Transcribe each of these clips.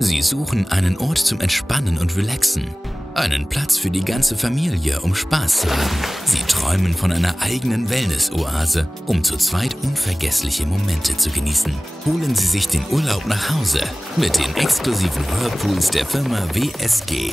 Sie suchen einen Ort zum Entspannen und Relaxen. Einen Platz für die ganze Familie, um Spaß zu haben. Sie träumen von einer eigenen Wellness-Oase, um zu zweit unvergessliche Momente zu genießen. Holen Sie sich den Urlaub nach Hause mit den exklusiven Whirlpools der Firma WSG.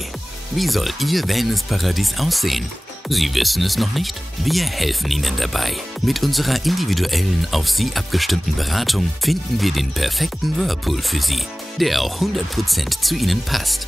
Wie soll Ihr Wellnessparadies aussehen? Sie wissen es noch nicht? Wir helfen Ihnen dabei. Mit unserer individuellen, auf Sie abgestimmten Beratung finden wir den perfekten Whirlpool für Sie, der auch 100% zu Ihnen passt.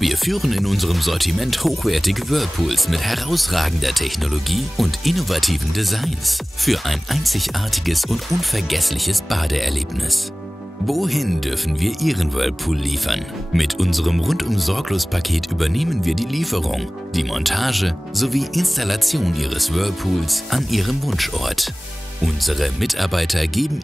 Wir führen in unserem Sortiment hochwertige Whirlpools mit herausragender Technologie und innovativen Designs für ein einzigartiges und unvergessliches Badeerlebnis. Wohin dürfen wir Ihren Whirlpool liefern? Mit unserem Rundum-Sorglos-Paket übernehmen wir die Lieferung, die Montage sowie Installation Ihres Whirlpools an Ihrem Wunschort. Unsere Mitarbeiter geben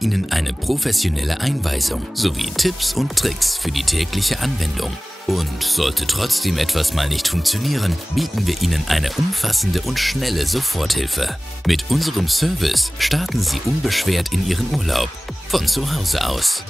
Ihnen eine professionelle Einweisung sowie Tipps und Tricks für die tägliche Anwendung. Und sollte trotzdem etwas mal nicht funktionieren, bieten wir Ihnen eine umfassende und schnelle Soforthilfe. Mit unserem Service starten Sie unbeschwert in Ihren Urlaub, von zu Hause aus.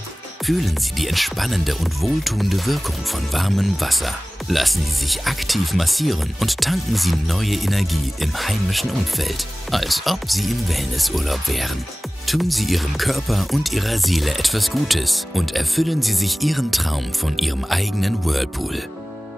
Fühlen Sie die entspannende und wohltuende Wirkung von warmem Wasser. Lassen Sie sich aktiv massieren und tanken Sie neue Energie im heimischen Umfeld, als ob Sie im Wellnessurlaub wären. Tun Sie Ihrem Körper und Ihrer Seele etwas Gutes und erfüllen Sie sich Ihren Traum von Ihrem eigenen Whirlpool.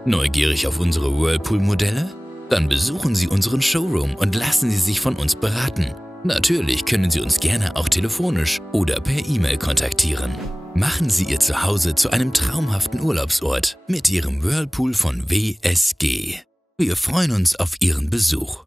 Neugierig auf unsere Whirlpool-Modelle? Dann besuchen Sie unseren Showroom und lassen Sie sich von uns beraten. Natürlich können Sie uns gerne auch telefonisch oder per E-Mail kontaktieren. Machen Sie Ihr Zuhause zu einem traumhaften Urlaubsort mit Ihrem Whirlpool von WSG. Wir freuen uns auf Ihren Besuch.